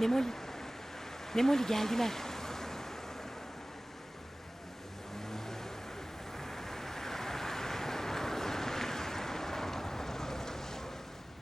Memoli. Memoli geldiler.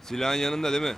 Silahın yanında değil mi?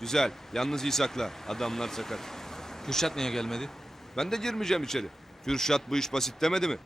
Güzel. Yalnız iyi sakla. Adamlar sakat. Kürşat niye gelmedi? Ben de girmeyeceğim içeri. Kürşat bu iş basit demedi mi?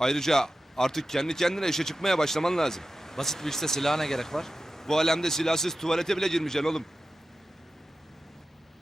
Ayrıca artık kendi kendine işe çıkmaya başlaman lazım. Basit bir işte silaha ne gerek var? Bu alemde silahsız tuvalete bile girmeyeceksin oğlum.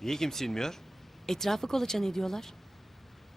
Niye kimse inmiyor? Etrafı kolaçan ediyorlar.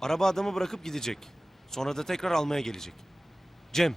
Araba adamı bırakıp gidecek. Sonra da tekrar almaya gelecek. Cem,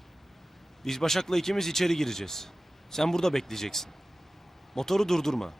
biz Başak'la ikimiz içeri gireceğiz. Sen burada bekleyeceksin. Motoru durdurma.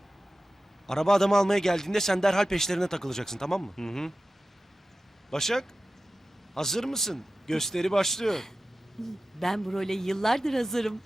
Araba adamı almaya geldiğinde sen derhal peşlerine takılacaksın tamam mı? Hı hı. Başak, hazır mısın? Gösteri başlıyor. Ben bu role yıllardır hazırım.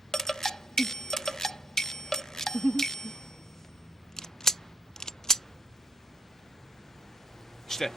İşte.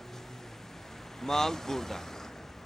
Mal burada.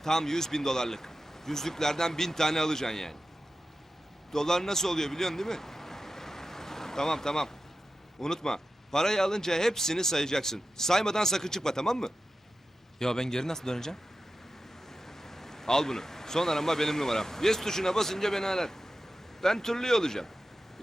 Tam 100 bin dolarlık. Yüzlüklerden bin tane alacaksın yani. Dolar nasıl oluyor biliyorsun değil mi? Tamam tamam. Unutma. Parayı alınca hepsini sayacaksın. Saymadan sakın çıkma tamam mı? Ya ben geri nasıl döneceğim? Al bunu. Son arama benim numaram. Yes tuşuna basınca beni arar. Ben türlü olacağım.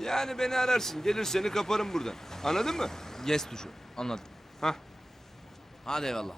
Yani beni ararsın. Gelir seni kaparım buradan. Anladın mı? Yes tuşu. Anladım. Hah. Hadi eyvallah.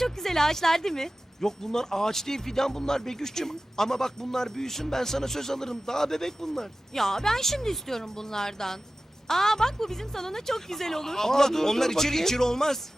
çok güzel ağaçlar değil mi? Yok bunlar ağaç değil fidan bunlar Begüş'cüm. Ama bak bunlar büyüsün ben sana söz alırım. Daha bebek bunlar. Ya ben şimdi istiyorum bunlardan. Aa bak bu bizim salona çok güzel olur. Aa, dur, Onlar dur içeri bakayım. içeri olmaz.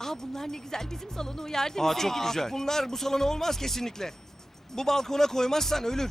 Aa bunlar ne güzel bizim salona uyar değil mi Aa, çok güzel. Bunlar bu salona olmaz kesinlikle. Bu balkona koymazsan ölür.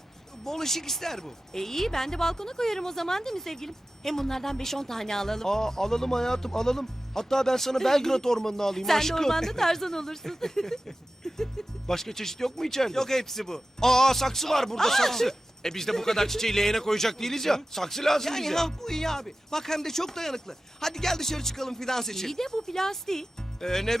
Bol ışık ister bu. E iyi ben de balkona koyarım o zaman değil mi sevgilim? Hem bunlardan 5-10 tane alalım. Aa alalım hayatım alalım. Hatta ben sana Belgrad ormanını alayım Sen de aşkım. ormanda tarzan olursun. Başka çeşit yok mu içeride? Yok hepsi bu. Aa saksı var burada saksı. E biz de bu kadar çiçeği leğene koyacak değiliz ya. Saksı lazım Yani bize. ha bu iyi abi. Bak hem de çok dayanıklı. Hadi gel dışarı çıkalım fidan iyi seçelim. de bu plastik. Ee, ne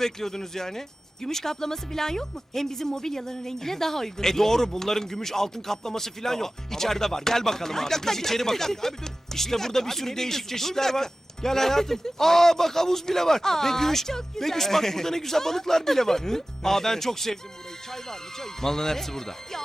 bekliyordunuz yani? Gümüş kaplaması falan yok mu? Hem bizim mobilyaların rengine daha uygun E değil mi? doğru bunların gümüş altın kaplaması falan yok. İçeride var. Gel bakalım abi. Biz içeri bakalım. dakika abi dur. İşte dakika burada bir abi, sürü nereye değişik gidiyorsun? Dur bir çeşitler var. Gel hayatım. Aa bak havuz bile var. Aa, Begüş. çok güzel. Begüş bak burada ne güzel balıklar bile var. Aa ben çok sevdim burayı. Çay var mı çay? Malın hepsi burada. Ya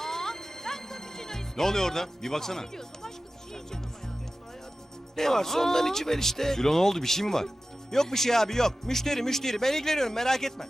ben cappuccino istiyorum. Ne oluyor orada? Bir baksana. Biliyorsun başka bir şey içemem hayatım. Ne varsa ondan içiver işte. Sülo ne oldu? Bir şey mi var? Yok bir şey abi yok. Müşteri müşteri. Ben ilgileniyorum merak etme.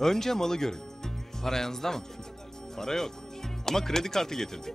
Önce malı görün. Para yanınızda mı? Para yok. Ama kredi kartı getirdik.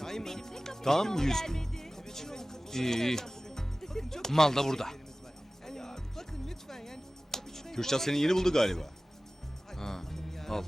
Çay mı? Tam 100 bin. Gelmedi. İyi iyi. Mal da burada. Kürşat seni yeni buldu galiba. Ha. Al.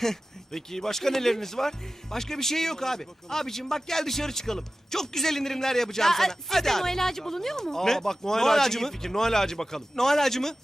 Peki başka neleriniz var? Başka bir şey yok abi. Abicim bak gel dışarı çıkalım. Çok güzel indirimler yapacağım Ya, sana. sizde Hadi abi. Noel ağacı bulunuyor mu? Aa Ne? bak Noel, Noel ağacı, ağacı iyi mı? fikir. Noel ağacı bakalım. Noel ağacı mı?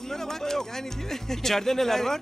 Bunlara bak. yok. Yani değil mi? İçeride neler Yani, var?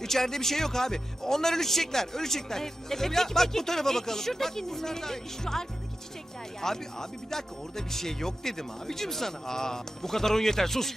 e, içeride bir şey yok abi. Onlar ölü çiçekler, ölü çiçekler. E, e, Ya peki bak peki. bu tarafa e, bakalım. Şuradakiniz Bak iyi. Şu arkadaki çiçekler yani. Abi abi bir dakika orada bir şey yok dedim abicim sana. Aa. Bu kadar oyun yeter sus.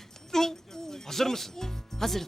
Hazır mısın? Hazırım.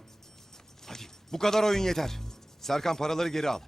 Hadi bu kadar oyun yeter. Serkan paraları geri al.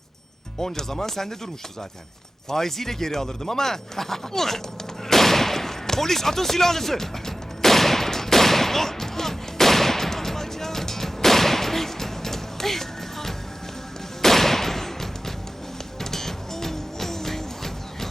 Onca zaman sende durmuştu zaten. Faiziyle geri alırdım ama Polis atın silahınızı.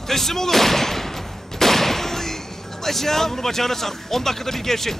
Teslim olun. Al Bacağım. bunu bacağına sar. 10 dakikada bir gevşet.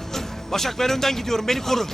Başak ben önden gidiyorum. Beni koru.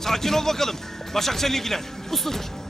Sakin ol bakalım. Başak sen ilgilen. Usludur.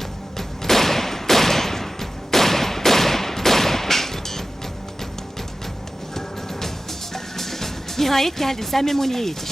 Nihayet geldin. Sen Memoli'ye yetiş.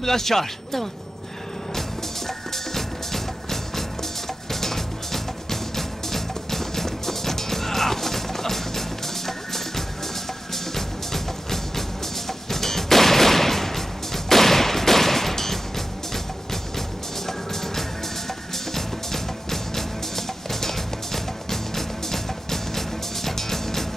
Ambulans çağır. Tamam.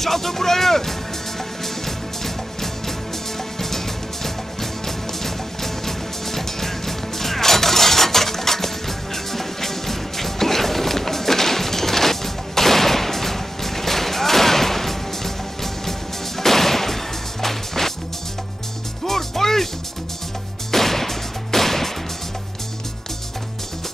Boşaltın burayı!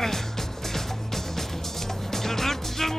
Yardım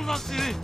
vakti.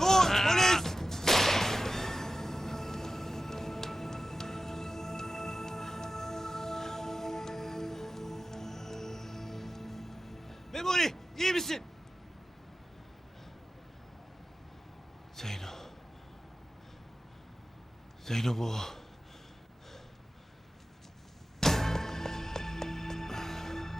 Dur polis! Memoli iyi misin? Zeyno. Zeyno bu.